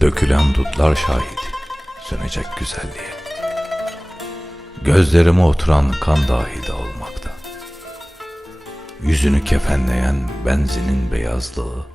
Dökülen dutlar şahit, sönecek güzelliğe. Gözlerime oturan kan dahi dağılmakta. Yüzünü kefenleyen benzinin beyazlığı,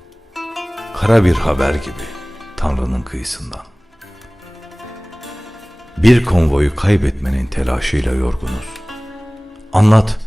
kara bir haber gibi Tanrı'nın kıyısından. Bir konvoyu kaybetmenin telaşıyla yorgunuz. Anlat,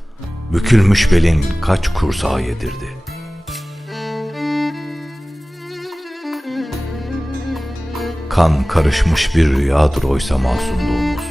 bükülmüş belin kaç kursağı yedirdi. Kan karışmış bir rüyadır oysa masumluğumuz.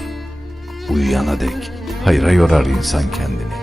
Uyuyana dek hayra yorar insan kendini.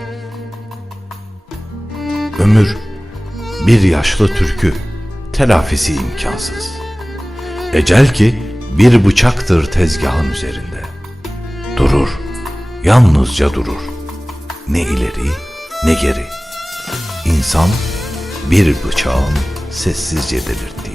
Ömür bir yaşlı türkü, telafisi imkansız. Ecel ki bir bıçaktır tezgahın üzerinde. Durur, yalnızca durur. Ne ileri ne geri. İnsan bir bıçağın sessizce delirttiği.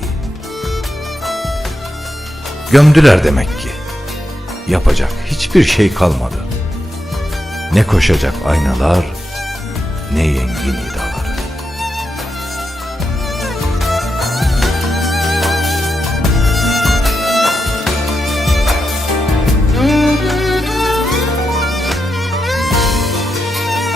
Gömdüler demek ki. Yapacak hiçbir şey kalmadı. Ne koşacak aynalar, ne yengin